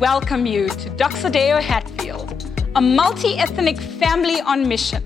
welcome you to Doxa Deo Hatfield, a multi ethnic family on mission,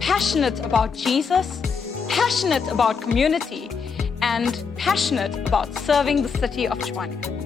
passionate about Jesus, passionate about community, and passionate about serving the city of Tshwane.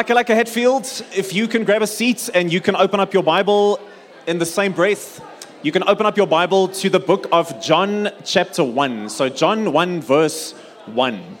Like a like a Hatfield, if you can grab a seat and you can open up your Bible in the same breath, you can open up your Bible to the book of John, chapter 1. So, John 1, verse 1.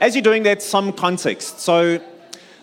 As you're doing that, some context. So,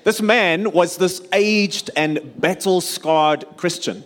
this man was this aged and battle scarred Christian.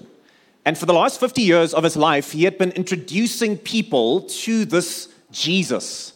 And for the last 50 years of his life, he had been introducing people to this Jesus.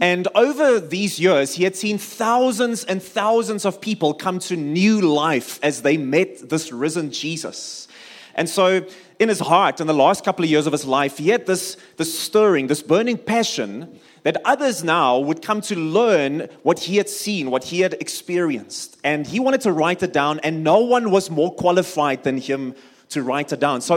And over these years, he had seen thousands and thousands of people come to new life as they met this risen Jesus. And so, in his heart, in the last couple of years of his life, he had this, this stirring, this burning passion that others now would come to learn what he had seen, what he had experienced. And he wanted to write it down, and no one was more qualified than him to write it down. So,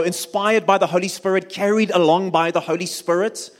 inspired by the Holy Spirit, carried along by the Holy Spirit,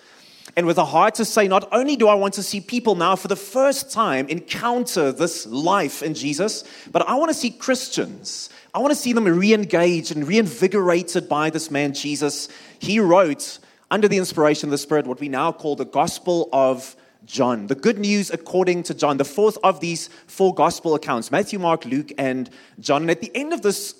and with a heart to say, not only do I want to see people now for the first time encounter this life in Jesus, but I want to see Christians. I want to see them re engaged and reinvigorated by this man, Jesus. He wrote, under the inspiration of the Spirit, what we now call the Gospel of John. The good news according to John, the fourth of these four gospel accounts Matthew, Mark, Luke, and John. And at the end of this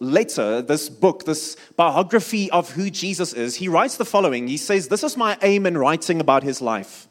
letter, this book, this biography of who Jesus is, he writes the following He says, This is my aim in writing about his life.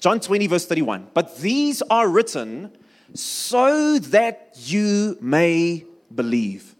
John 20, verse 31. But these are written so that you may believe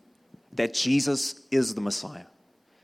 that Jesus is the Messiah,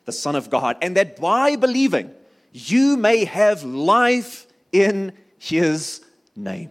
the Son of God, and that by believing you may have life in his name.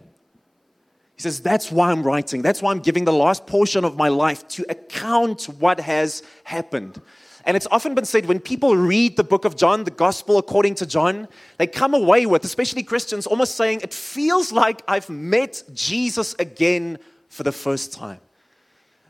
He says, That's why I'm writing. That's why I'm giving the last portion of my life to account what has happened. And it's often been said when people read the book of John, the gospel according to John, they come away with, especially Christians, almost saying, It feels like I've met Jesus again for the first time.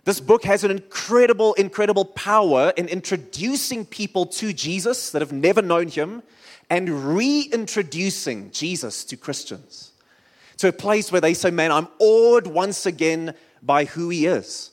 This book has an incredible, incredible power in introducing people to Jesus that have never known him and reintroducing Jesus to Christians to a place where they say, Man, I'm awed once again by who he is.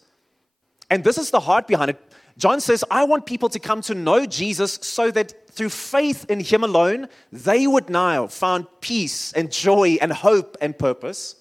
And this is the heart behind it. John says, I want people to come to know Jesus so that through faith in him alone, they would now find peace and joy and hope and purpose.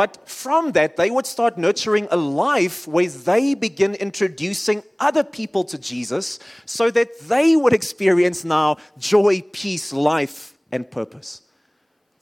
But from that, they would start nurturing a life where they begin introducing other people to Jesus so that they would experience now joy, peace, life, and purpose.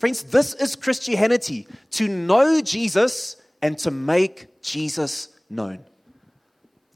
Friends, this is Christianity to know Jesus and to make Jesus known.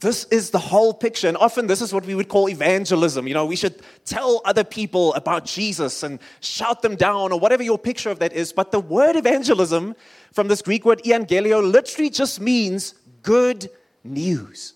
This is the whole picture. And often, this is what we would call evangelism. You know, we should tell other people about Jesus and shout them down or whatever your picture of that is. But the word evangelism from this Greek word evangelio literally just means good news.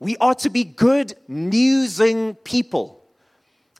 We are to be good newsing people.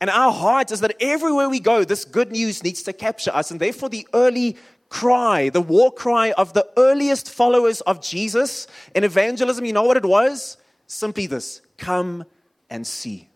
And our heart is that everywhere we go, this good news needs to capture us. And therefore, the early cry, the war cry of the earliest followers of Jesus in evangelism, you know what it was? Simply this come and see.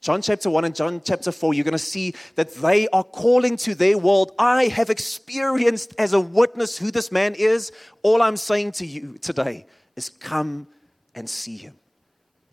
John chapter 1 and John chapter 4, you're going to see that they are calling to their world. I have experienced as a witness who this man is. All I'm saying to you today is come and see him.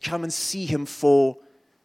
Come and see him for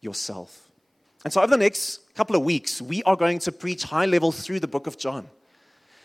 yourself. And so, over the next couple of weeks, we are going to preach high level through the book of John.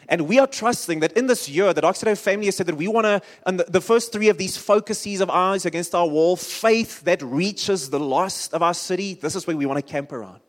And we are trusting that in this year, the Doxa Deo family has said that we want to, and the first three of these focuses of ours against our wall, faith that reaches the lost of our city, this is where we want to camp around.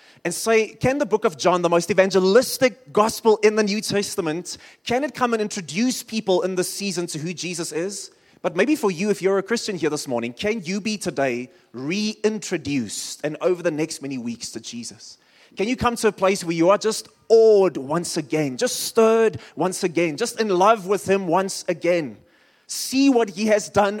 And say, can the book of John, the most evangelistic gospel in the New Testament, can it come and introduce people in this season to who Jesus is? But maybe for you, if you're a Christian here this morning, can you be today reintroduced and over the next many weeks to Jesus? Can you come to a place where you are just awed once again, just stirred once again, just in love with Him once again? See what He has done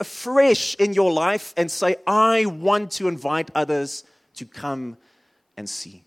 afresh in your life and say, I want to invite others to come and see.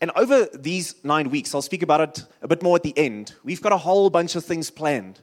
And over these nine weeks, I'll speak about it a bit more at the end. We've got a whole bunch of things planned.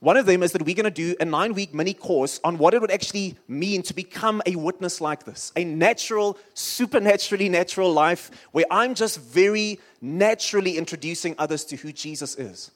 One of them is that we're going to do a nine week mini course on what it would actually mean to become a witness like this a natural, supernaturally natural life where I'm just very naturally introducing others to who Jesus is.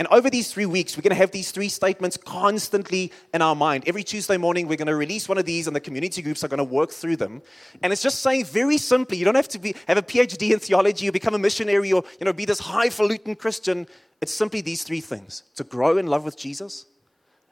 And over these three weeks, we're going to have these three statements constantly in our mind. Every Tuesday morning, we're going to release one of these, and the community groups are going to work through them. And it's just saying very simply you don't have to be, have a PhD in theology or become a missionary or you know, be this highfalutin Christian. It's simply these three things to grow in love with Jesus,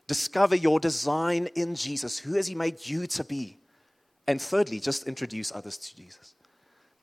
discover your design in Jesus. Who has He made you to be? And thirdly, just introduce others to Jesus.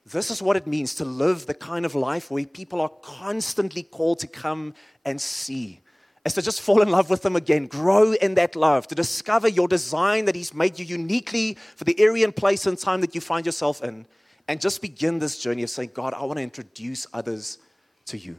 This is what it means to live the kind of life where people are constantly called to come and see. Is to just fall in love with them again, grow in that love, to discover your design that He's made you uniquely for the area and place and time that you find yourself in, and just begin this journey of saying, God, I want to introduce others to you.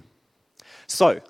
So,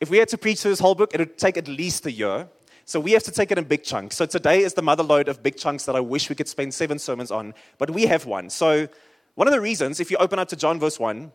if we had to preach through this whole book, it would take at least a year. So we have to take it in big chunks. So today is the mother load of big chunks that I wish we could spend seven sermons on, but we have one. So one of the reasons, if you open up to John verse 1,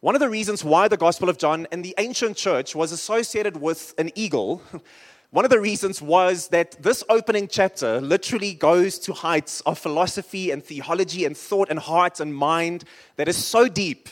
one of the reasons why the Gospel of John in the ancient church was associated with an eagle, one of the reasons was that this opening chapter literally goes to heights of philosophy and theology and thought and heart and mind that is so deep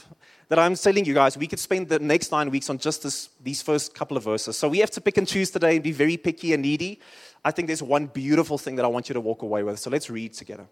that I'm telling you guys, we could spend the next nine weeks on just this, these first couple of verses. So we have to pick and choose today and be very picky and needy. I think there's one beautiful thing that I want you to walk away with. So let's read together.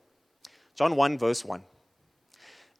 John 1, verse 1.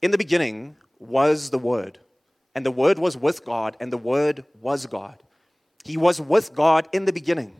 In the beginning was the Word, and the Word was with God, and the Word was God. He was with God in the beginning.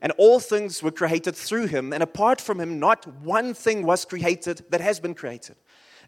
And all things were created through him, and apart from him, not one thing was created that has been created.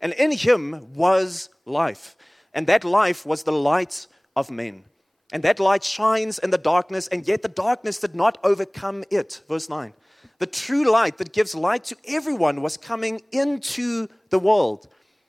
And in him was life, and that life was the light of men. And that light shines in the darkness, and yet the darkness did not overcome it. Verse 9. The true light that gives light to everyone was coming into the world.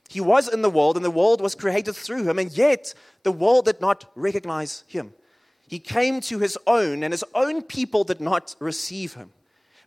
He was in the world, and the world was created through him, and yet the world did not recognize him. He came to his own, and his own people did not receive him.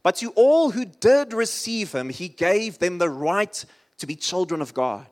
But to all who did receive him, he gave them the right to be children of God.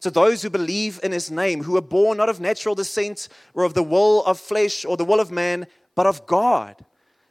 To those who believe in his name, who were born not of natural descent or of the will of flesh or the will of man, but of God.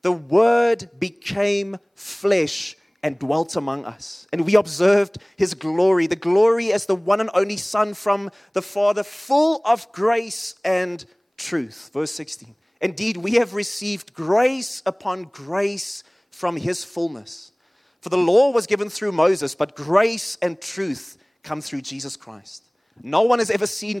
The word became flesh and dwelt among us. And we observed his glory, the glory as the one and only Son from the Father, full of grace and truth. Verse 16. Indeed, we have received grace upon grace from his fullness. For the law was given through Moses, but grace and truth come through Jesus Christ. No one has ever seen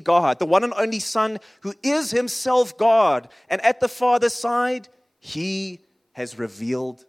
God, the one and only Son who is himself God. And at the Father's side, he has revealed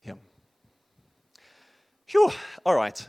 him. Phew, all right.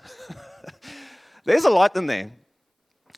there's a lot in there.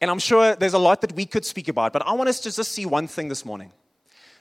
And I'm sure there's a lot that we could speak about, but I want us to just see one thing this morning.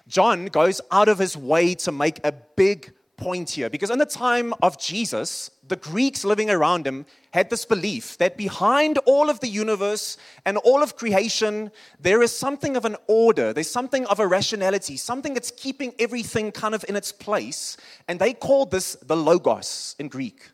John goes out of his way to make a big point here because in the time of Jesus, the Greeks living around him had this belief that behind all of the universe and all of creation, there is something of an order, there's something of a rationality, something that's keeping everything kind of in its place. And they called this the Logos in Greek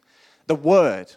the Word.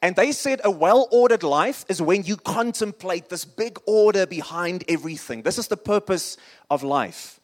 And they said a well ordered life is when you contemplate this big order behind everything. This is the purpose of life.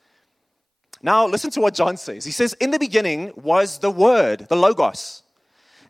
Now, listen to what John says. He says, In the beginning was the Word, the Logos.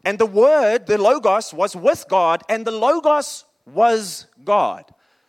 And the Word, the Logos, was with God, and the Logos was God.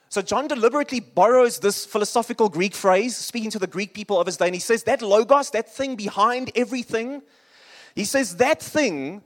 So John deliberately borrows this philosophical Greek phrase, speaking to the Greek people of his day, and he says, That Logos, that thing behind everything, he says, That thing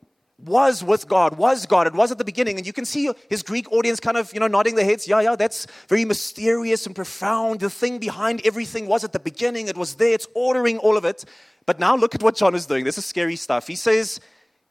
was with God, was God. It was at the beginning. And you can see his Greek audience kind of, you know, nodding their heads. Yeah, yeah, that's very mysterious and profound. The thing behind everything was at the beginning. It was there. It's ordering all of it. But now look at what John is doing. This is scary stuff. He says,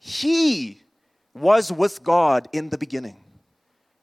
He was with God in the beginning.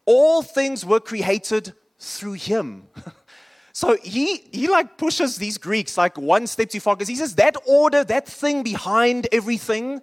All things were created through him. so he, he like pushes these Greeks like one step too far because he says that order, that thing behind everything,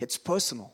it's personal.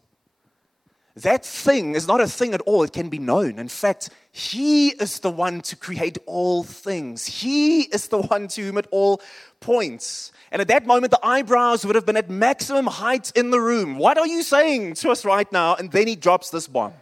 That thing is not a thing at all. It can be known. In fact, He is the one to create all things, He is the one to whom it all points. And at that moment, the eyebrows would have been at maximum height in the room. What are you saying to us right now? And then he drops this bomb.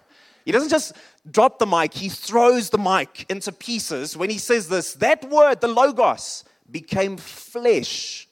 He doesn't just drop the mic, he throws the mic into pieces when he says this that word, the Logos, became flesh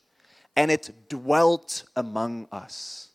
and it dwelt among us.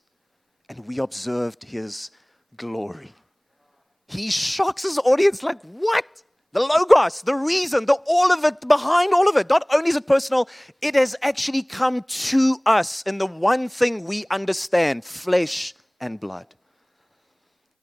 And we observed his glory. He shocks his audience like, What? The Logos, the reason, the all of it, behind all of it. Not only is it personal, it has actually come to us in the one thing we understand flesh and blood.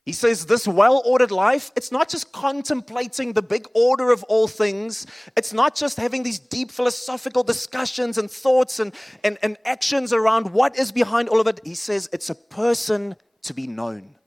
He says, This well ordered life, it's not just contemplating the big order of all things. It's not just having these deep philosophical discussions and thoughts and, and, and actions around what is behind all of it. He says, It's a person to be known.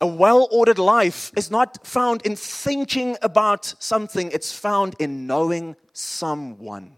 A well ordered life is not found in thinking about something, it's found in knowing someone.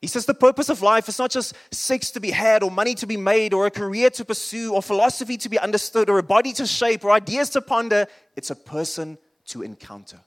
He says the purpose of life is not just sex to be had, or money to be made, or a career to pursue, or philosophy to be understood, or a body to shape, or ideas to ponder. It's a person to encounter.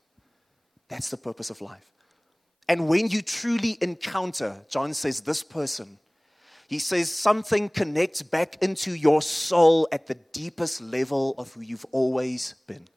That's the purpose of life. And when you truly encounter, John says, this person, he says something connects back into your soul at the deepest level of who you've always been.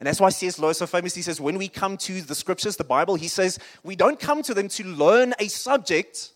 And that's why C.S. Lewis so famously says, when we come to the scriptures, the Bible, he says, we don't come to them to learn a subject,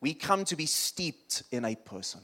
we come to be steeped in a person.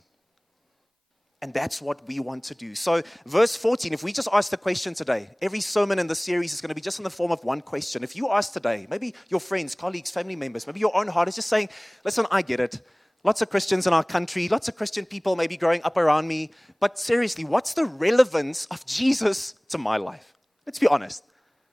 And that's what we want to do. So, verse 14, if we just ask the question today, every sermon in the series is going to be just in the form of one question. If you ask today, maybe your friends, colleagues, family members, maybe your own heart is just saying, listen, I get it. Lots of Christians in our country, lots of Christian people maybe growing up around me. But seriously, what's the relevance of Jesus to my life? Let's be honest.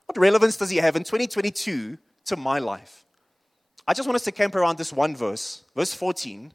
What relevance does he have in 2022 to my life? I just want us to camp around this one verse, verse 14,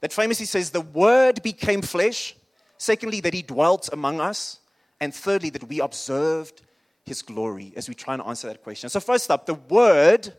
that famously says, The Word became flesh. Secondly, that he dwelt among us. And thirdly, that we observed his glory as we try and answer that question. So, first up, the Word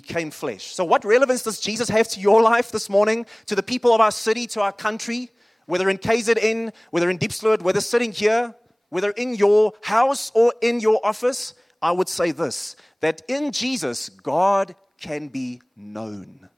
became flesh. So, what relevance does Jesus have to your life this morning, to the people of our city, to our country, whether in KZN, whether in Diepsloot, whether sitting here? whether in your house or in your office, I would say this that in Jesus, God can be known.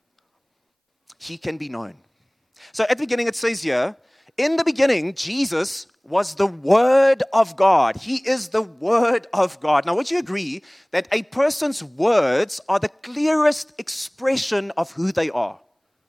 He can be known. So at the beginning, it says here, in the beginning, Jesus was the Word of God. He is the Word of God. Now, would you agree that a person's words are the clearest expression of who they are?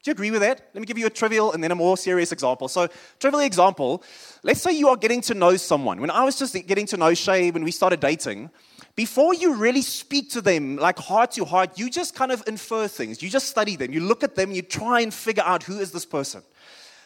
Do you agree with that? Let me give you a trivial and then a more serious example. So, trivial example let's say you are getting to know someone. When I was just getting to know Shay, when we started dating, before you really speak to them, like heart to heart, you just kind of infer things. You just study them. You look at them, you try and figure out who is this person.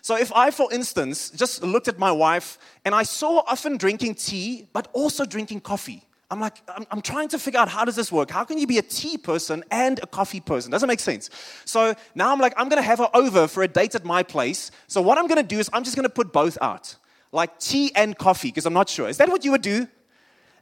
So, if I, for instance, just looked at my wife and I saw often drinking tea, but also drinking coffee, I'm like, I'm, I'm, trying to figure out how does this work? How can you be a tea person and a coffee person? Doesn't make sense. So now I'm like, I'm to have her over for a date at my place. So what I'm to do is I'm just to put both out, like tea and coffee, because I'm not sure. Is that what you would do?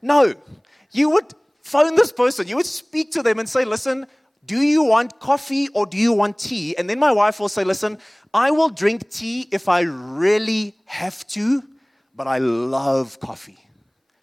No. You would phone this person. You would speak to them and say, listen, do you want coffee or do you want tea? And then my wife will say, listen, I will drink tea if I really have to, but I love coffee.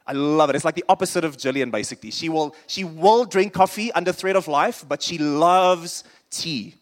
I love it. It's like the opposite of Jillian, basically. She will, she will drink coffee under threat of life, but she loves tea.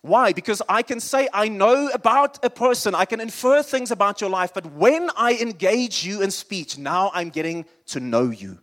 Why? Because I can say I know about a person, I can infer things about your life, but when I engage you in speech, now I'm getting to know you.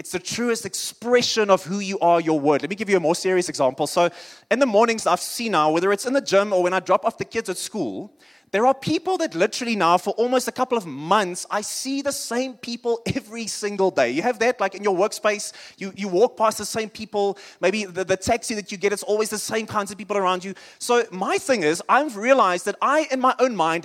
It's the truest expression of who you are, your word. Let me give you a more serious example. So, in the mornings, I've seen now, whether it's in the gym or when I drop off the kids at school, there are people that literally now, for almost a couple of months, I see the same people every single day. You have that, like in your workspace, you, you walk past the same people. Maybe the, the taxi that you get, it's always the same kinds of people around you. So, my thing is, I've realized that I, in my own mind,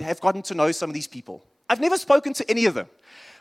have gotten to know some of these people. I've never spoken to any of them.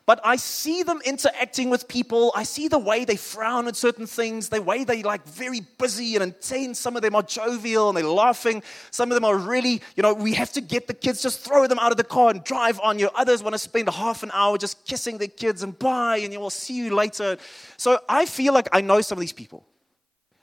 But I see them interacting with people. I see the way they frown at certain things, the way they like very busy and intense. Some of them are jovial and they're laughing. Some of them are really, you know, we have to get the kids, just throw them out of the car and drive on you. Others want to spend half an hour just kissing their kids and bye, and you will see you later. So I feel like I know some of these people.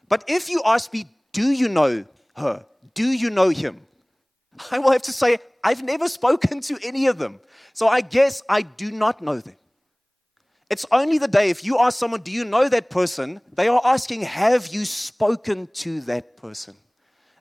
But if you ask me, do you know her? Do you know him? I will have to say, I've never spoken to any of them. So I guess I do not know them. It's only the day, if you ask someone, Do you know that person? They are asking, Have you spoken to that person?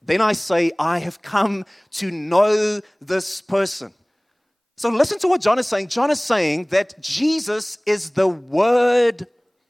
Then I say, I have come to know this person. So listen to what John is saying. John is saying that Jesus is the Word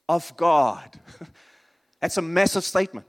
of God. That's a massive statement.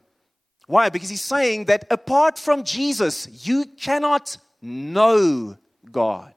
Why? Because he's saying that apart from Jesus, you cannot know God.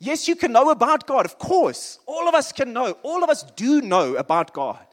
Yes, you can know about God, of course. All of us can know. All of us do know about God.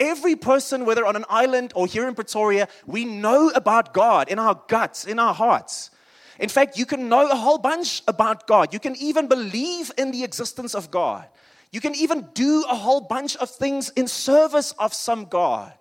Every person, whether on an island or here in Pretoria, we know about God in our guts, in our hearts. In fact, you can know a whole bunch about God. You can even believe in the existence of God. You can even do a whole bunch of things in service of some God.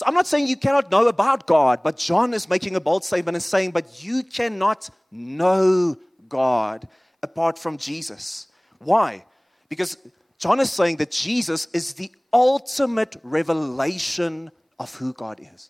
So I'm not saying you cannot know about God, but John is making a bold statement and saying, but you cannot know God apart from Jesus. Why? Because John is saying that Jesus is the ultimate revelation of who God is.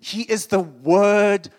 He is the Word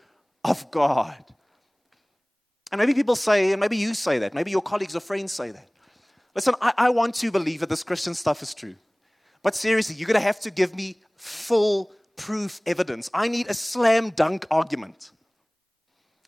of God. And maybe people say, and maybe you say that, maybe your colleagues or friends say that. Listen, I, I want to believe that this Christian stuff is true. But seriously, you're going to have to give me full proof evidence. I need a slam dunk argument.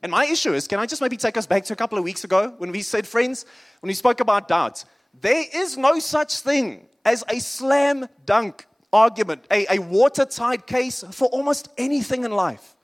And my issue is can I just maybe take us back to a couple of weeks ago when we said, friends, when we spoke about doubts, There is no such thing as a slam dunk argument, a, a watertight case for almost anything in life.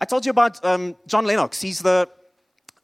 I told you about um, John Lennox. He's the,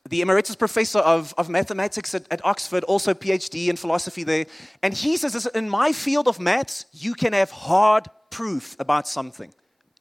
the emeritus professor of, of mathematics at, at Oxford, also PhD in philosophy there. And he says in my field of maths, you can have hard proof about something,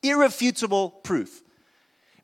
irrefutable proof.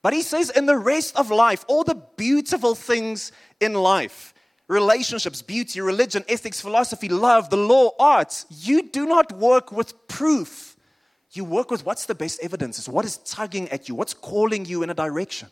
But he says in the rest of life, all the beautiful things in life, relationships, beauty, religion, ethics, philosophy, love, the law, arts, you do not work with proof. You work with what's the best evidence, is what is tugging at you, what's calling you in a direction.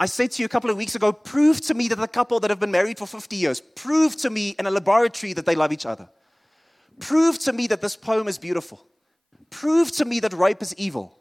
I said to you a couple of weeks ago, prove to me that the couple that have been married for 50 years, prove to me in a laboratory that they love each other. Prove to me that this poem is beautiful. Prove to me that rape is evil.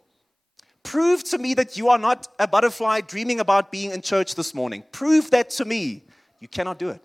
Prove to me that you are not a butterfly dreaming about being in church this morning. Prove that to me. You cannot do it.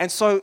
And so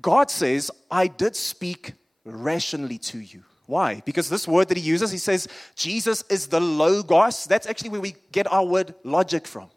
God says, I did speak rationally to you. Why? Because this word that he uses, he says, Jesus is the Logos. That's actually where we get our word logic from.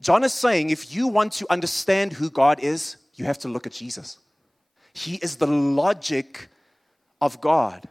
John is saying, if you want to understand who God is, you have to look at Jesus. He is the logic of God.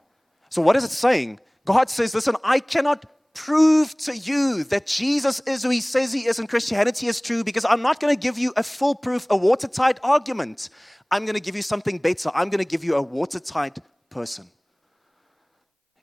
So, what is it saying? God says, Listen, I cannot prove to you that Jesus is who he says he is and Christianity is true because I'm not going to give you a foolproof, a watertight argument. I'm going to give you something better. I'm going to give you a watertight person.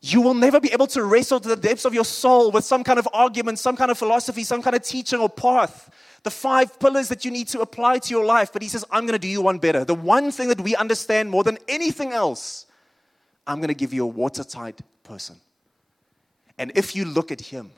You will never be able to wrestle to the depths of your soul with some kind of argument, some kind of philosophy, some kind of teaching or path. The five pillars that you need to apply to your life. But he says, I'm going to do you one better. The one thing that we understand more than anything else, I'm going to give you a watertight person. And if you look at him,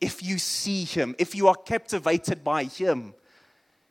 if you see him, if you are captivated by him,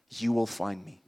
you will find me.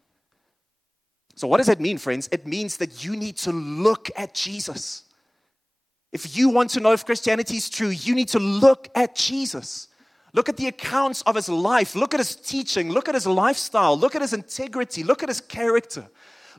So, what does that mean, friends? It means that you need to look at Jesus. If you want to know if Christianity is true, you need to look at Jesus. Look at the accounts of his life. Look at his teaching. Look at his lifestyle. Look at his integrity. Look at his character.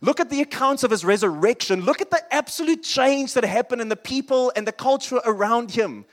Look at the accounts of his resurrection. Look at the absolute change that happened in the people and the culture around him.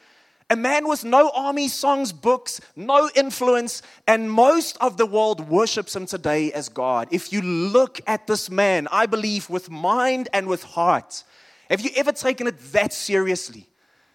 A man with no army, songs, books, no influence, and most of the world worships him today as God. If you look at this man, I believe with mind and with heart, have you ever taken it that seriously?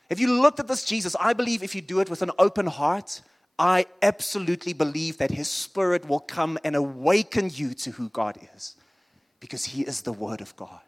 Have you looked at this Jesus? I believe if you do it with an open heart, I absolutely believe that his spirit will come and awaken you to who God is because he is the word of God.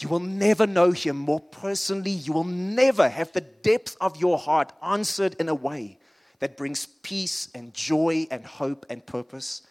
You will never know Him more personally. You will never have the depth of your heart answered in a way that brings peace and joy and hope and purpose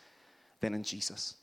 than in Jesus.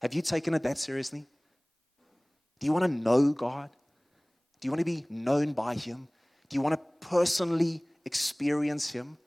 Have you taken it that seriously? Do you want to know God? Do you want to be known by Him? Do you want to personally experience Him?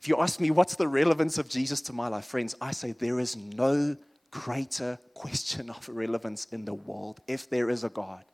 If you ask me, what's the relevance of Jesus to my life, friends, I say there is no greater question of relevance in the world if there is a God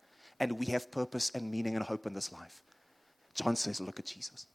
and we have purpose and meaning and hope in this life. John says, Look at Jesus.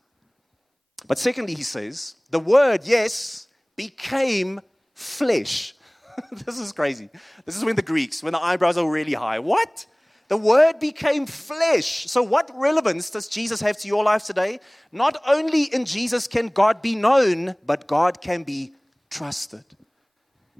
But secondly, he says, the word, yes, became flesh. this is crazy. This is when the Greeks, when the eyebrows are really high. What? The word became flesh. So, what relevance does Jesus have to your life today? Not only in Jesus can God be known, but God can be trusted.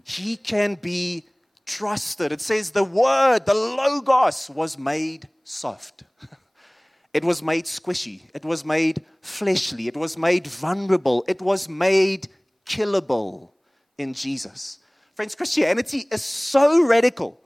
He can be trusted. It says the word, the Logos, was made soft. It was made squishy. It was made fleshly. It was made vulnerable. It was made killable in Jesus. Friends, Christianity is so radical.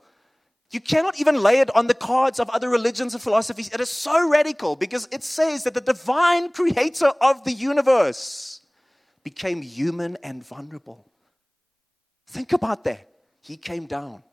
You cannot even lay it on the cards of other religions and philosophies. It is so radical because it says that the divine creator of the universe became human and vulnerable. Think about that. He came down.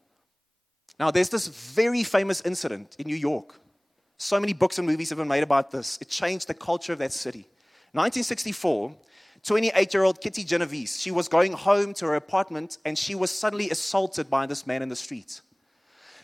Now, there's this very famous incident in New York. So many books and movies have been made about this. It changed the culture of that city. 1964, 28 year old Kitty Genovese, she was going home to her apartment and she was suddenly assaulted by this man in the street.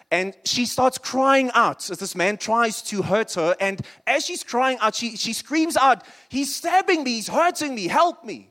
And she starts crying out as this man tries to hurt her. And as she's crying out, she, she screams out, He's stabbing me, he's hurting me, help me.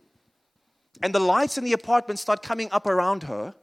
And the lights in the apartment start coming up around her.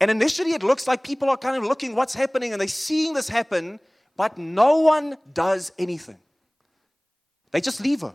And initially, it looks like people are kind of looking what's happening and they're seeing this happen, but no one does anything. They just leave her.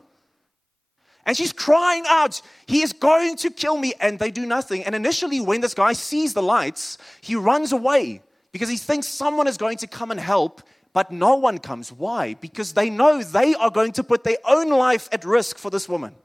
And she's crying out, He is going to kill me. And they do nothing. And initially, when this guy sees the lights, he runs away because he thinks someone is going to come and help, but no one comes. Why? Because they know they are going to put their own life at risk for this woman.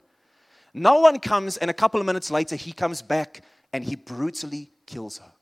No one comes, and a couple of minutes later, he comes back and he brutally kills her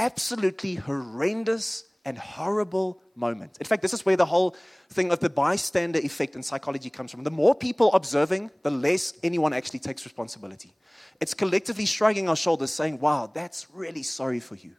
absolutely horrendous and horrible moment. In fact, this is where the whole thing of the bystander effect in psychology comes from. The more people observing, the less anyone actually takes responsibility. It's collectively shrugging our shoulders, saying, Wow, that's really sorry for you.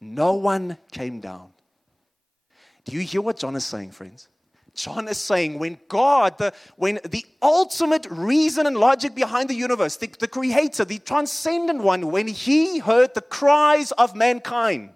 No one came down. Do you hear what John is saying, friends? John is saying when God, the, when the ultimate reason and logic behind the universe, the, the creator, the transcendent one, when he heard the cries of mankind,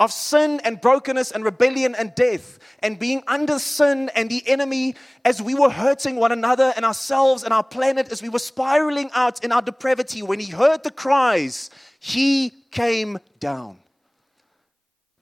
of sin and brokenness and rebellion and death, and being under sin and the enemy as we were hurting one another and ourselves and our planet, as we were spiraling out in our depravity, when he heard the cries, he came down.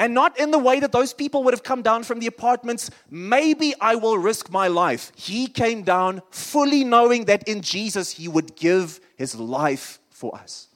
And not in the way that those people would have come down from the apartments. Maybe I will risk my life. He came down fully knowing that in Jesus he would give his life for us.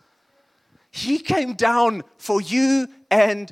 He came down for you and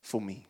for me.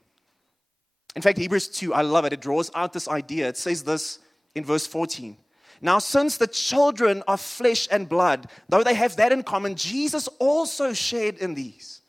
In fact, Hebrews 2, I love it. It draws out this idea. It says this in verse 14. Now, since the children are flesh and blood, though they have that in common, Jesus also shared in these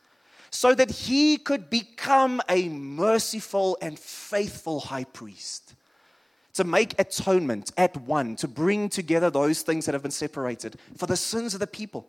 so that he could become a merciful and faithful high priest. To make atonement at one, to bring together those things that have been separated for the sins of the people.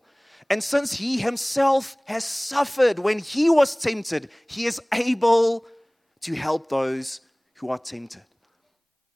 And since he himself has suffered when he was tempted, he is able to help those who are tempted.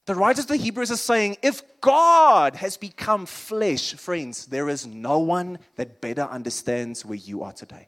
The writers of the Hebrews are saying if God has become flesh, friends, there is no one that better understands where you are today.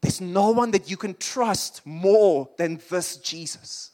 There's no one that you can trust more than this Jesus.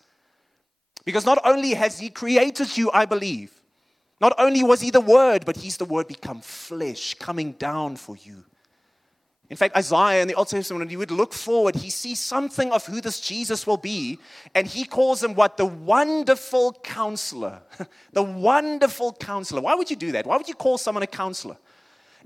Because not only has He created you, I believe, not only was He the Word, but He's the Word become flesh, coming down for you. In fact, Isaiah in the Old Testament, when he would look forward, he sees something of who this Jesus will be, and he calls him what? The wonderful counselor. the wonderful counselor. Why would you do that? Why would you call someone a counselor?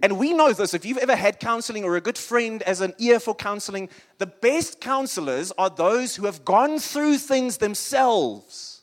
And we know this. If you've ever had counseling or a good friend as an ear for counseling, the best counselors are those who have gone through things themselves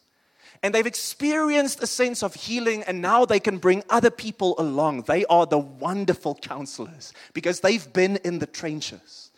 and they've experienced a sense of healing and now they can bring other people along. They are the wonderful counselors because they've been in the trenches.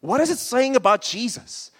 What is it saying about Jesus?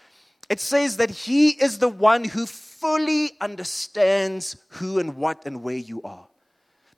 It says that he is the one who fully understands who and what and where you are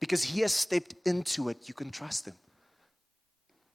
because he has stepped into it. You can trust him.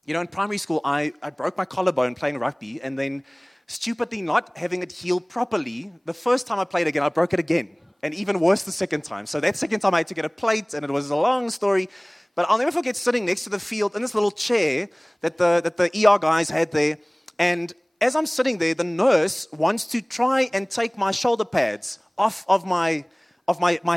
You know, in primary school, I, I broke my collarbone playing rugby, and then stupidly not having it healed properly, the first time I played again, I broke it again. And even worse the second time. So that second time I had to get a plate, and it was a long story. But I'll never forget sitting next to the field in this little chair that the, that the ER guys had there. And as I'm sitting there, the nurse wants to try and take my shoulder pads off of my, of my, my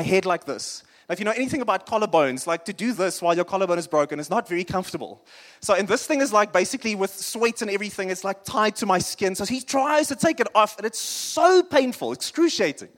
head like this. If you know anything about collarbones, like to do this while your collarbone is broken is not very comfortable. So, and this thing is like basically with sweat and everything, it's like tied to my skin. So he tries to take it off, and it's so painful, excruciating.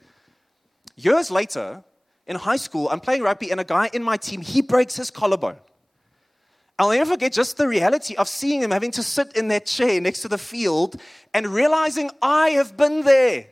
Years later, in high school, I'm playing rugby, and a guy in my team, he breaks his collarbone. I'll never forget just the reality of seeing him having to sit in that chair next to the field and realizing I have been there.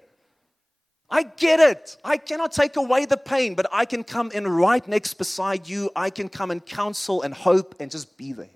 I get it. I cannot take away the pain, but I can come in right next beside you. I can come and counsel and hope and just be there.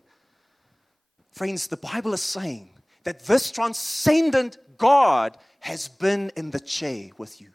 Friends, the Bible is saying that this transcendent God has been in the chair with you.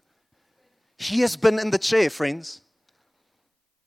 He has been in the chair, friends.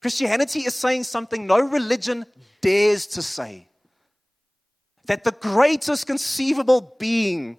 Christianity is saying something no religion dares to say that the greatest conceivable being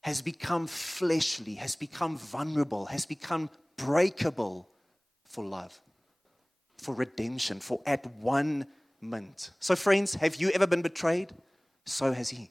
has become fleshly, has become vulnerable, has become breakable for love, for redemption, for at one mint. So, friends, have you ever been betrayed? So has he.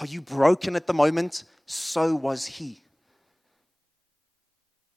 Are you broken at the moment? So was he.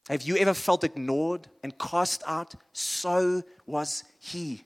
Have you ever felt ignored and cast out? So was he.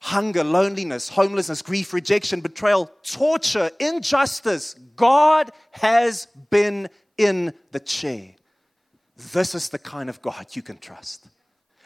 Hunger, loneliness, homelessness, grief, rejection, betrayal, torture, injustice. God has been in the chair. This is the kind of God you can trust.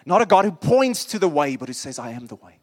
Not a God who points to the way, but who says, I am the way.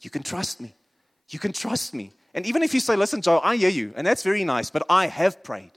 You can trust me. You can trust me. And even if you say, Listen, Joe, I hear you, and that's very nice, but I have prayed.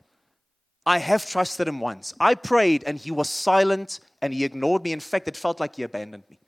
I have trusted him once. I prayed and he was silent and he ignored me. In fact, it felt like he abandoned me.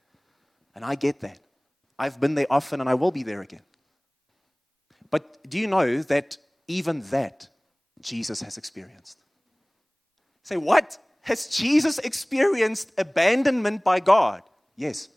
And I get that. I've been there often and I will be there again. But do you know that even that Jesus has experienced? Say, what? Has Jesus experienced abandonment by God? Yes.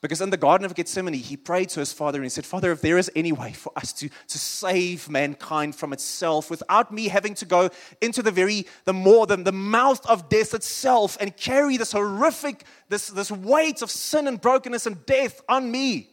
Because in the Garden of Gethsemane, he prayed to his Father and he said, Father, if there is any way for us to, to save mankind from itself without me having to go into the very, the more, the, the mouth of death itself and carry this horrific, this, this weight of sin and brokenness and death on me,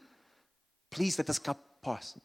please let this cup pass.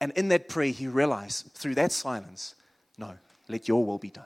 And in that prayer, he realized through that silence, no, let your will be done.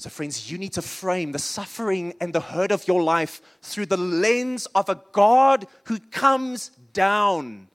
So, friends, you need to frame the suffering and the hurt of your life through the lens of a God who comes down.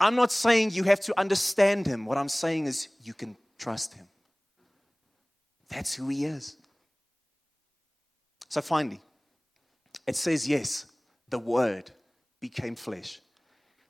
I'm not saying you have to understand him. What I'm saying is you can trust him. That's who he is. So, finally, it says, yes, the word became flesh.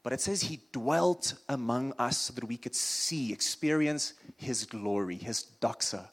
But it says he dwelt among us so that we could see, experience his glory, his doxa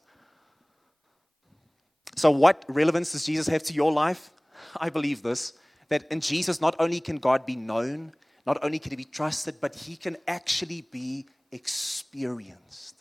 so, what relevance does Jesus have to your life? I believe this that in Jesus, not only can God be known, not only can he be trusted, but he can actually be experienced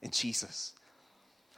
in Jesus.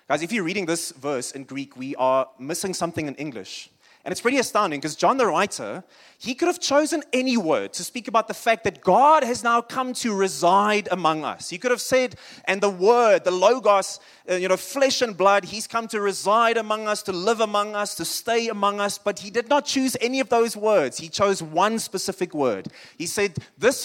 Guys, if you're reading this verse in Greek, we are missing something in English. And it's pretty astounding because John the writer, he could have chosen any word to speak about the fact that God has now come to reside among us. He could have said, and the word, the logos, uh, you know, flesh and blood, he's come to reside among us, to live among us, to stay among us. But he did not choose any of those words. He chose one specific word. He said, This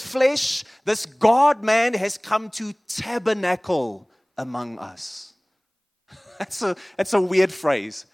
flesh, this God man has come to tabernacle among us. That's a, that's a weird phrase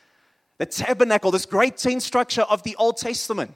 the tabernacle, this great tent structure of the Old Testament.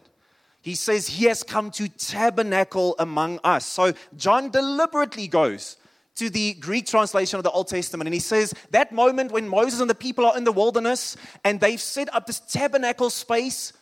He says he has come to tabernacle among us. So John deliberately goes to the Greek translation of the Old Testament and he says that moment when Moses and the people are in the wilderness and they've set up this tabernacle space,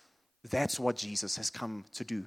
that's what Jesus has come to do.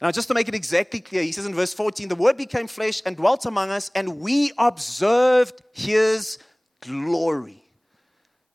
Now, just to make it exactly clear, he says in verse 14, the word became flesh and dwelt among us, and we observed his glory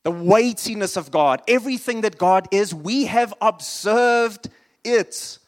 the weightiness of God, everything that God is, we have observed it.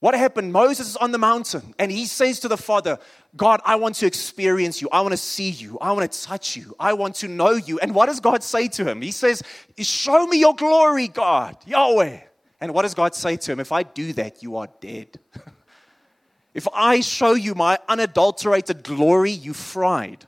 What happened? Moses is on the mountain and he says to the Father, God, I want to experience you. I want to see you. I want to touch you. I want to know you. And what does God say to him? He says, Show me your glory, God, Yahweh. And what does God say to him? If I do that, you are dead. if I show you my unadulterated glory, you fried.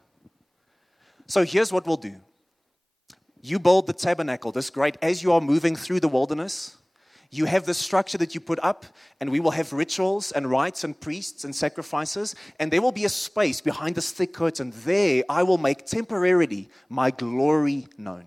So here's what we'll do you build the tabernacle, this great, as you are moving through the wilderness, you have the structure that you put up, and we will have rituals and rites and priests and sacrifices, and there will be a space behind this thick curtain. There, I will make temporarily my glory known.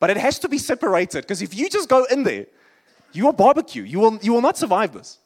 But it has to be separated because if you just go in there, you are barbecue. You will, you will not survive this.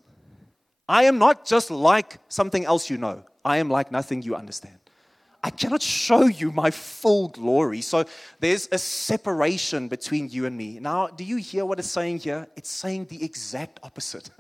I am not just like something else you know, I am like nothing you understand. I cannot show you my full glory. So there's a separation between you and me. Now, do you hear what it's saying here? It's saying the exact opposite.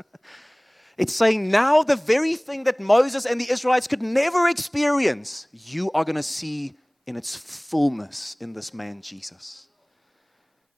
it's saying now the very thing that Moses and the Israelites could never experience, you are going to see in its fullness in this man, Jesus.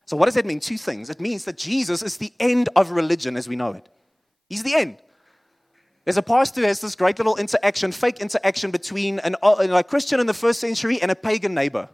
So, what does that mean? Two things. It means that Jesus is the end of religion as we know it. He's the end. There's a pastor who has this great little interaction, fake interaction between an, uh, a Christian in the first century and a pagan neighbor.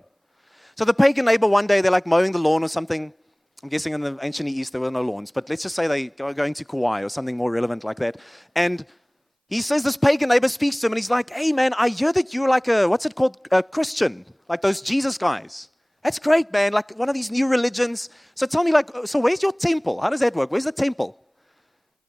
So the pagan neighbor, one day, they're like mowing the lawn or something. I'm guessing in the ancient East there were no lawns, but let's just say they are going to Kauai or something more relevant like that. And he says this pagan neighbor speaks to him and he's like, Hey man, I hear that you're like a, what's it called, a Christian, like those Jesus guys. That's great, man, like one of these new religions. So tell me, like, so where's your temple? How does that work? Where's the temple?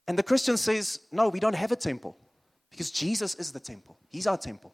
And the Christian says, No, we don't have a temple because Jesus is the temple. He's our temple.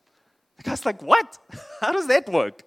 The guy's like, What? How does that work?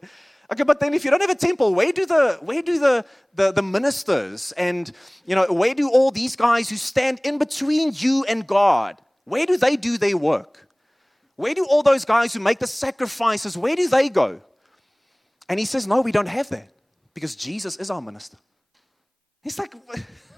Okay, but then if you don't have a temple, where do the where do the, the, the ministers and you know where do all these guys who stand in between you and God, where do they do their work? Where do all those guys who make the sacrifices, where do they go? And he says, No, we don't have that because Jesus is our minister. He's like,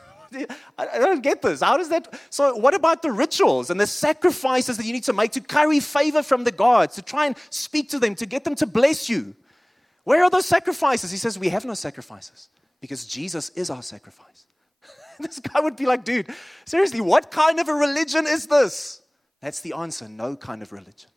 I don't get this. How does that? So, what about the rituals and the sacrifices that you need to make to carry favor from the gods, to try and speak to them, to get them to bless you? Where are those sacrifices? He says, We have no sacrifices because Jesus is our sacrifice. this guy would be like, Dude, seriously, what kind of a religion is this? That's the answer no kind of religion.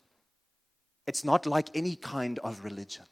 It's not like any kind of religion.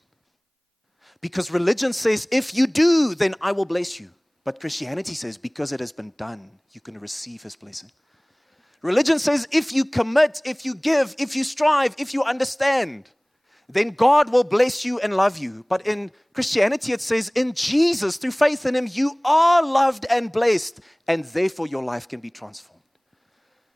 Because religion says, If you do, then I will bless you. But Christianity says, because it has been done, you can receive his blessing. Religion says, if you commit, if you give, if you strive, if you understand, then God will bless you and love you. But in Christianity, it says, in Jesus, through faith in Him, you are loved and blessed, and therefore your life can be transformed.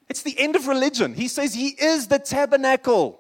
It's the end of religion. He says He is the tabernacle.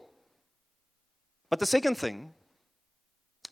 But the second thing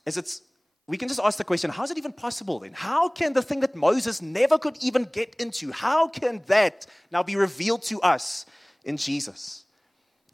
is it's we can just ask the question how is it even possible then? How can the thing that Moses never could even get into, how can that now be revealed to us in Jesus?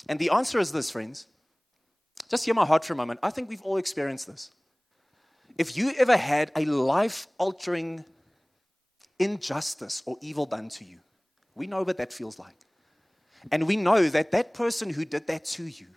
And the answer is this, friends. Just hear my heart for a moment. I think we've all experienced this. If you ever had a life altering injustice or evil done to you, we know what that feels like. And we know that that person who did that to you,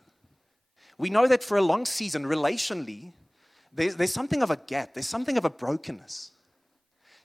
we know that for a long season, relationally, there's, there's something of a gap, there's something of a brokenness.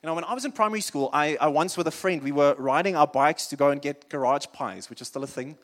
You know, when I was in primary school, I, I once with a friend, we were riding our bikes to go and get garage pies, which is still a thing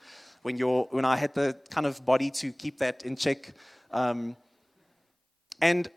when, you're, when I had the kind of body to keep that in check. Um, and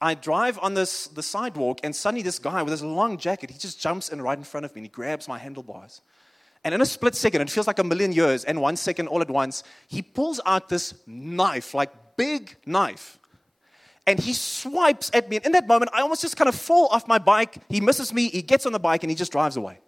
I drive on this the sidewalk, and suddenly this guy with his long jacket, he just jumps in right in front of me and he grabs my handlebars. And in a split second, it feels like a million years, and one second all at once, he pulls out this knife, like big knife, and he swipes at me. And in that moment, I almost just kind of fall off my bike. He misses me, he gets on the bike, and he just drives away.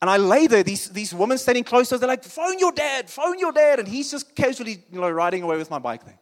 And I lay there, these, these women standing close to us, they're like, phone your dad, phone your dad. And he's just casually you know, riding away with my bike there.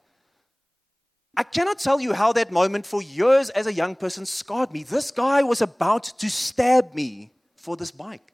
I cannot tell you how that moment for years as a young person scarred me. This guy was about to stab me for this bike.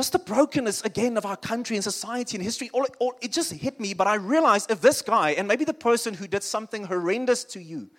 Just the brokenness again of our country and society and history, all, all, it just hit me. But I realized if this guy, and maybe the person who did something horrendous to you,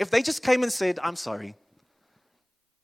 if they just came and said, I'm sorry,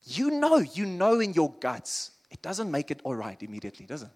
you know, you know in your guts, it doesn't make it all right immediately, does it?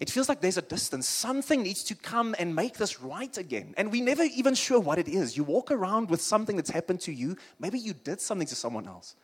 It feels like there's a distance. Something needs to come and make this right again. And we're never even sure what it is. You walk around with something that's happened to you. Maybe you did something to someone else.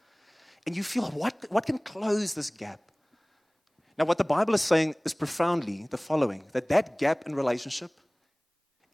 And you feel, what, what can close this gap? Now, what the Bible is saying is profoundly the following that that gap in relationship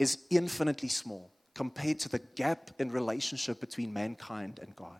is infinitely small compared to the gap in relationship between mankind and God.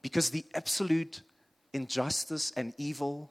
Because the absolute injustice and evil,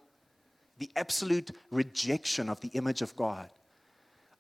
the absolute rejection of the image of God,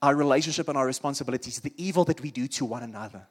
our relationship and our responsibilities, the evil that we do to one another,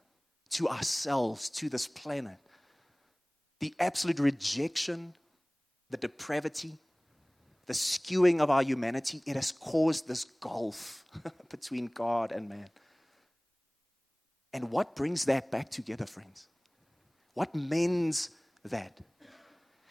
to ourselves, to this planet, the absolute rejection, the depravity, the skewing of our humanity, it has caused this gulf between God and man. And what brings that back together, friends? What mends that?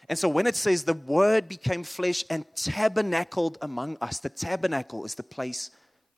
And so when it says the word became flesh and tabernacled among us, the tabernacle is the place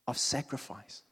of sacrifice.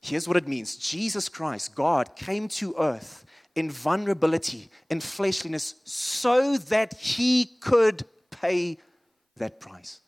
Here's what it means Jesus Christ, God, came to earth in vulnerability, in fleshliness, so that he could pay that price,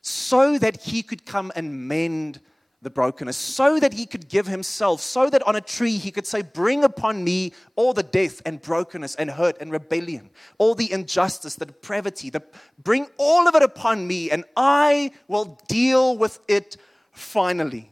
so that he could come and mend the brokenness, so that he could give himself, so that on a tree he could say, Bring upon me all the death and brokenness and hurt and rebellion, all the injustice, the depravity, the, bring all of it upon me, and I will deal with it finally.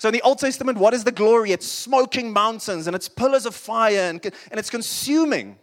So in the Old Testament, what is the glory? It's smoking mountains and it's pillars of fire and, and it's consuming.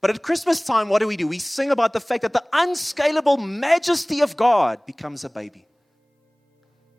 But at Christmas time, what do we do? We sing about the fact that the unscalable majesty of God becomes a baby.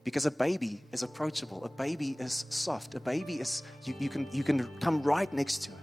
Because a baby is approachable, a baby is soft, a baby is, you, you, can, you can come right next to it.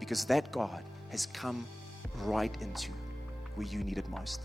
Because that God has come right into where you need it most.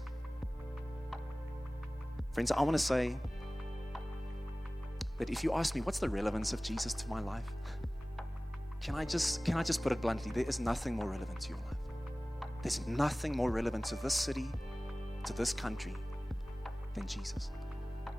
Friends, I want to say that if you ask me, what's the relevance of Jesus to my life? Can I just, can I just put it bluntly? There is nothing more relevant to your life. There's nothing more relevant to this city, to this country, than Jesus.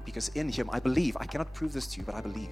Because in Him, I believe, I cannot prove this to you, but I believe.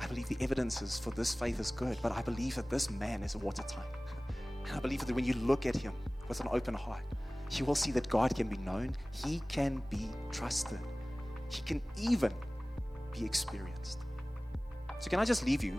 I believe the evidences for this faith is good, but I believe that this man is a water watertight. And I believe that when you look at him with an open heart, you will see that God can be known, He can be trusted, He can even be experienced. So, can I just leave you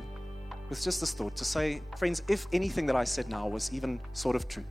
with just this thought to say, friends, if anything that I said now was even sort of true,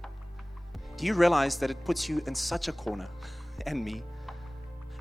do you realize that it puts you in such a corner, and me?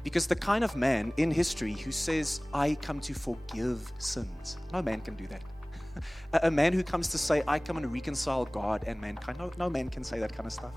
Because the kind of man in history who says, I come to forgive sins, no man can do that. a man who comes to say, I come and reconcile God and mankind, no, no man can say that kind of stuff.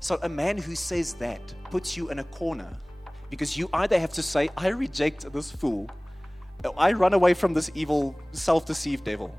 So, a man who says that puts you in a corner because you either have to say, I reject this fool, I run away from this evil, self deceived devil,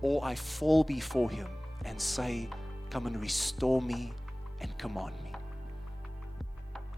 or I fall before him and say, Come and restore me and command me.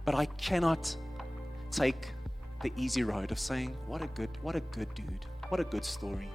But I cannot take the easy road of saying, What a good, what a good dude, what a good story,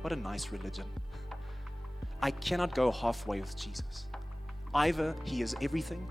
what a nice religion. I cannot go halfway with Jesus. Either he is everything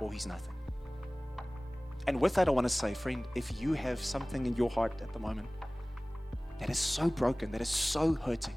or he's nothing. And with that, I want to say, friend, if you have something in your heart at the moment that is so broken, that is so hurting,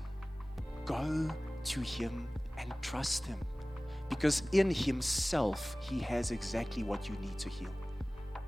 go to him and trust him. Because in himself, he has exactly what you need to heal.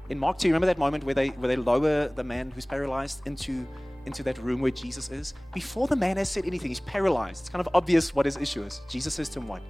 In Mark 2, remember that moment where they, where they lower the man who's paralyzed into, into that room where Jesus is? Before the man has said anything, he's paralyzed. It's kind of obvious what his issue is. Jesus says to him, What?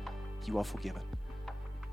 You are forgiven.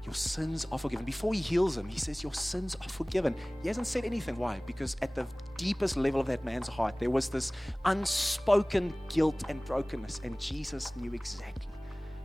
Your sins are forgiven. Before he heals him, he says, Your sins are forgiven. He hasn't said anything. Why? Because at the deepest level of that man's heart, there was this unspoken guilt and brokenness, and Jesus knew exactly.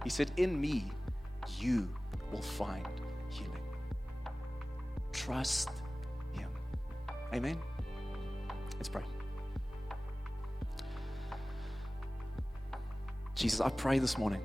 He said, In me, you will find healing. Trust him. Amen. Let's pray. Jesus, I pray this morning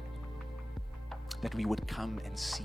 that we would come and see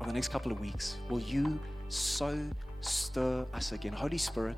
over the next couple of weeks, will you so stir us again? Holy Spirit,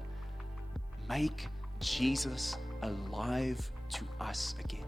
make Jesus alive to us again.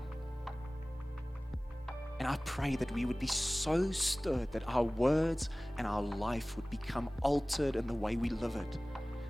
And I pray that we would be so stirred that our words and our life would become altered in the way we live it.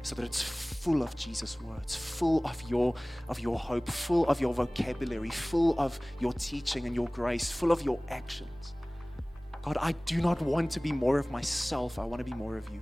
So that it's full of Jesus' words, full of your, of your hope, full of your vocabulary, full of your teaching and your grace, full of your actions. God, I do not want to be more of myself. I want to be more of you.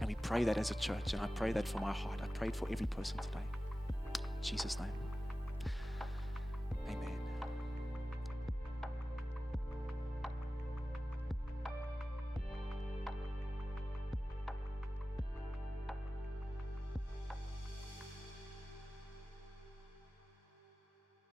And we pray that as a church, and I pray that for my heart. I pray it for every person today. In Jesus' name.